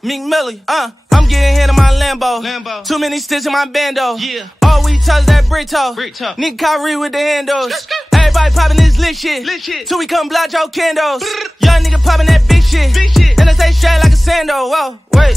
Meek Milly, uh, I'm getting hit in my Lambo. Lambo. Too many sticks in my bando. Yeah. All we touch that brick toe. Brick toe. Kyrie with the handles. Everybody popping this lit shit. Lit shit. Till we come block your candles. Young nigga popping that big shit. Big shit. And I stay straight like a sando. Whoa, wait.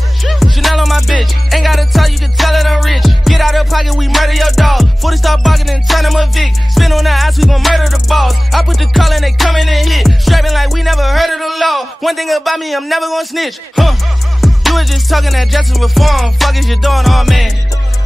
Chanel on my bitch. Ain't gotta tell you can tell it I'm rich. Get out of pocket, we murder your dog. 40 start barking and turn him a Vic. Spin on the ass, we gon' murder the boss. I put the call and they coming and hit. Strapping like we never heard of the law. One thing about me, I'm never gonna snitch. Huh. You was just talking that justice reform. Fuck is you doing, oh man.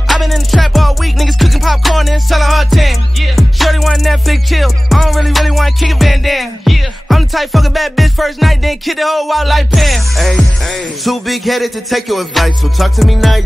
i been in the trap all week, niggas cooking popcorn and selling hard 10. Yeah. Shorty want Netflix chill. I don't really, really want to kick a Van Damme. Yeah. I'm the type fuck a bad bitch first night, then kid the whole wild life pan. Hey, hey. Too big headed to take your advice, so talk to me nice.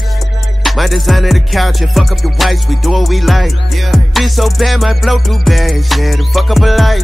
My design of the couch and fuck up your whites, we do what we like. Yeah. Be so bad, might blow through bags, yeah, to fuck up a life.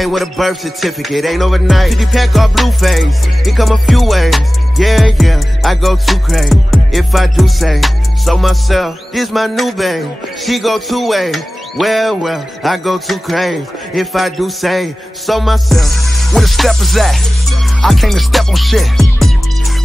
Came with a birth certificate, ain't overnight. 50 pack all blue face, it come a few ways. Yeah, yeah, I go too crazy. If I do say so myself, this my new babe. She go two ways. Well, well, I go too crazy. If I do say so myself. Where the step is at? I came to step on shit.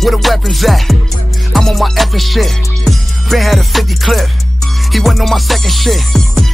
Where the weapons at? I'm on my effing shit. Ben had a 50 clip. He wasn't on my second shit.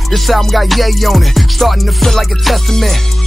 This album got yay on it, starting to feel like a testament.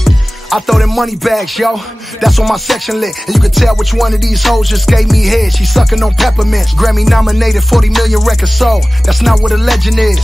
I throw them money bags, yo. That's on my section lit. And you can tell which one of these hoes just gave me head. She sucking on peppermints. Grammy nominated, 40 million records sold. That's not what a legend is.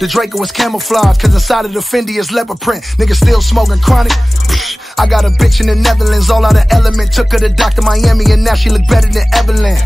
The Draco was camouflage, cause inside of the Fendi is leopard print. Nigga still smoking chronic. I got a bitch in the Netherlands, all out of element. Took her to Dr. Miami, and now she look better than Evelyn.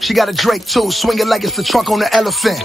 She got a Drake too, swinging like it's the trunk on the elephant.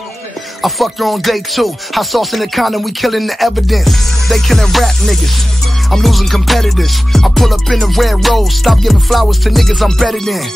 I fucked her on day two. Hot sauce in the condom, we killing the evidence. They killing rap niggas. I'm losing competitors. I pull up in the red rose. Stop giving flowers to niggas I'm better than.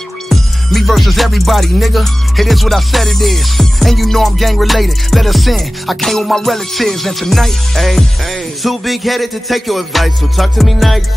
Me versus everybody, nigga. It is what I said it is. And you know I'm gang related. Let us in. I came with my relatives, and tonight. Hey, hey. Too big headed to take your advice, so talk to me nice.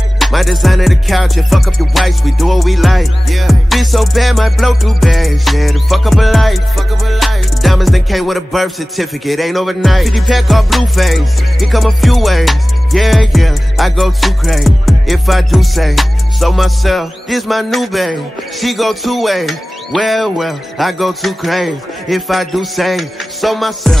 My designer the couch and fuck up your whites, we do what we like. Yeah. Be so bad, might blow through bags, yeah, to fuck up a life. Fuck up a life. Diamonds that came with a birth certificate, ain't overnight. 50 pack all blue face, it come a few ways. Yeah, yeah, I go too crazy. If I do say so myself, this my new babe. She go two ways. Well, well, I go too crazy if I do say so myself.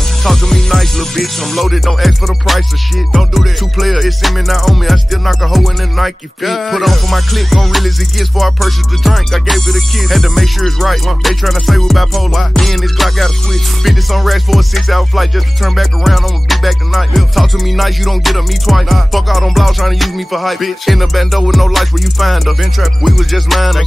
Talk to me nice, little bitch. I'm loaded, don't ask for the price of shit. Don't do that. Two player, it's in me, not on me. I still knock a hole in the Nike feet. Yeah, Put yeah. on for my clip, gon' real as it gets before I purchase the drink. I gave it a kiss, had to make sure it's right. They tryna say we bipolar. Me and this clock got a switch. 50 on racks for a six hour flight just to turn back around. I'ma be back tonight. Yeah. Talk to me nice, you don't get up me twice. Nah. Fuck out on blouse trying to use me for hype. Bitch. In the bando with no lights where you find. Been trapping, we was just minors.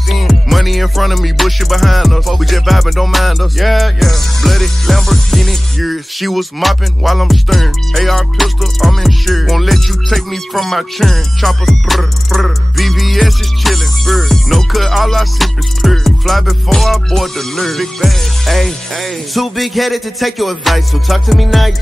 Money in front of me, bullshit behind us. We just vibing, don't mind us. Yeah, yeah. Bloody Lamborghini years. She was mopping while I'm stirring. AR pistol, I'm insured. Won't let you take me from my churn. Choppers, brr, brr. VVS is chillin', brr. No cut, all I sip is pure. Fly before I board the lure. Big bag. Hey, hey. Too big headed to take your advice, so talk to me nice.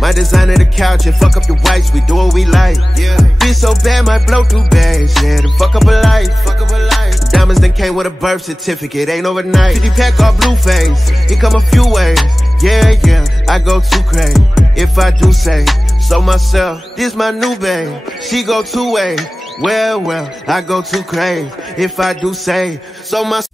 My design of the couch and fuck up your whites, we do what we like. Yeah. Be so bad, might blow through bags, yeah, to fuck up a life. Fuck up a life. Diamonds then came with a birth certificate, ain't overnight. 50 pack all blue face, it come a few ways. Yeah, yeah, I go too crazy. If I do say so myself, this my new babe. She go two ways. Well, well, I go too crazy. If I do say so myself.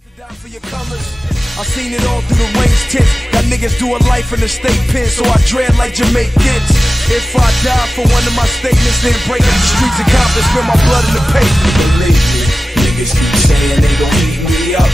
I seen it all through the range tip. Got niggas doing life in the state pen, so I dread like Jamaicans. If I die for one of my statements, then break up the streets of Compton, spend my blood in the pavement. Niggas keep saying they gon' eat me up.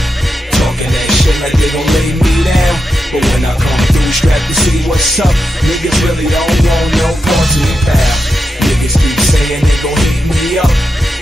Talking that shit like they gon' lay me down. But when I come through, strap to see what's up. Niggas really don't want no parts of me, pal. Niggas keep saying they gon' eat me up.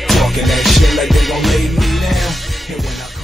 Talking that shit like they gon' lay me down. And when I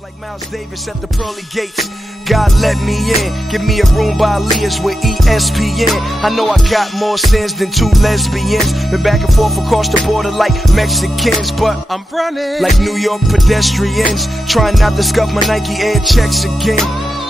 like Miles Davis at the pearly gates. God let me in, give me a room by Elias with ESPN. I know I got more sins than two lesbians. Been back and forth across the border like Mexicans, but I'm running like New York pedestrians. Trying not to scuff my Nike Air checks again.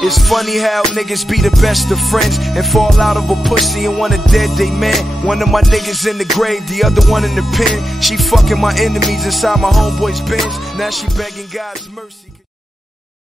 It's funny how niggas be the best of friends and fall out of a pussy and want a dead day man. One of my niggas in the grave, the other one in the pen. She fucking my enemies inside my homeboy's Benz. Now she begging God's mercy.